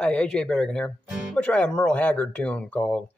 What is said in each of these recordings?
Hi, AJ Berrigan here. I'm gonna try a Merle Haggard tune called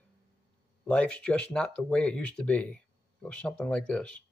"Life's Just Not the Way It Used to Be." It goes something like this.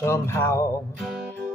Somehow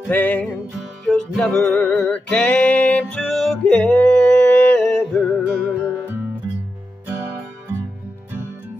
things just never came together.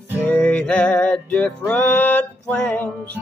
Fate had different plans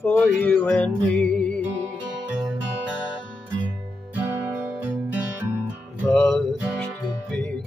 for you and me. Love used to be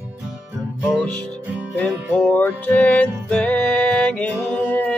the most important thing in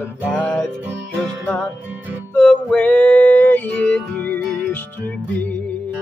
But life just not the way it used to be.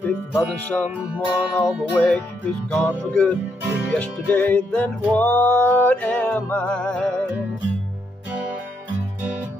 If loving someone all the way is gone for good with yesterday, then what am I?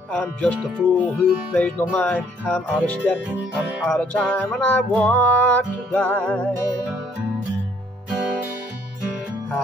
I'm just a fool who pays no mind. I'm out of step, I'm out of time, and I want to die.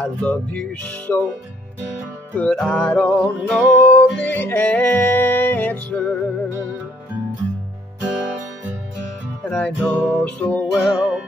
I love you so, but I don't know the answer. And I know so well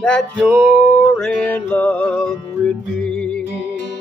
that you're in love with me.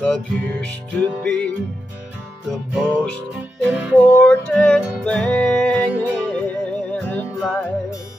Love used to be the most important thing in life.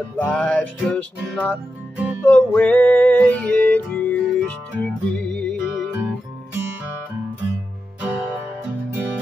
But life's just not the way it used to be.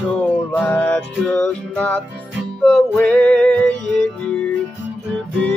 No, life's just not the way it used to be.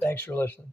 Thanks for listening.